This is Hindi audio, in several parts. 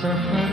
सफ़र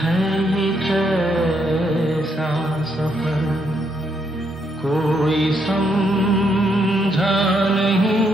है ही कैसा सफ़र? कोई समझा नहीं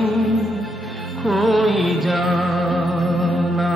कोई जाना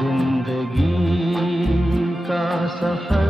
ज़िंदगी का सफ़र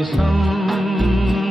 some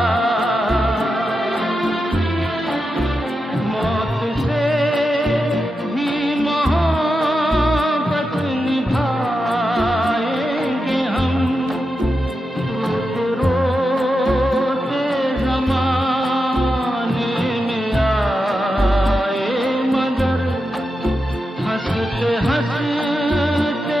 हँसते हँसते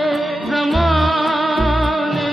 जमाने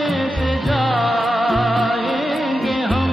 जाएँगे हम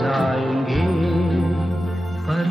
जाएँगे पर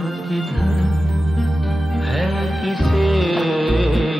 किसे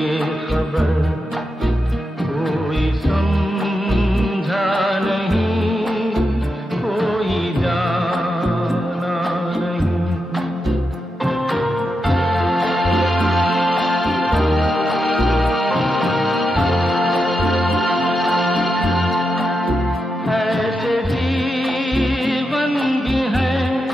ये खबर? कोई सम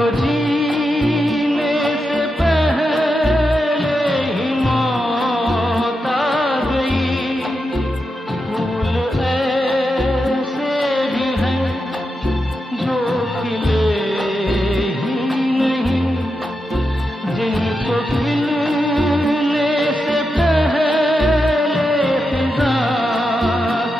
खोजी